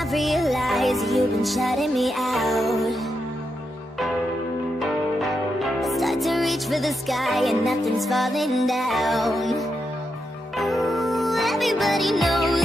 I realize you've been shutting me out. I Start to reach for the sky and nothing's falling down. Ooh, everybody knows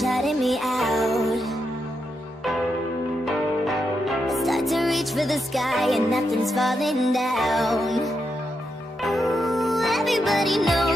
shutting me out. Start to reach for the sky and nothing's falling down. Ooh, everybody knows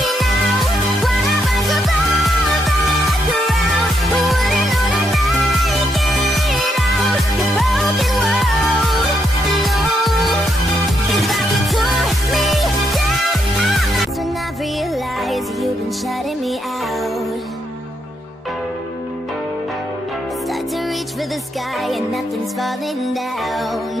reach for the sky and nothing's falling down.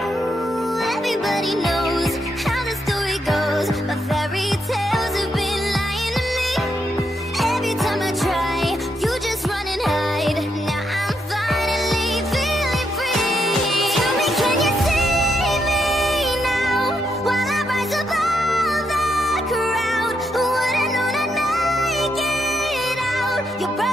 Ooh, everybody knows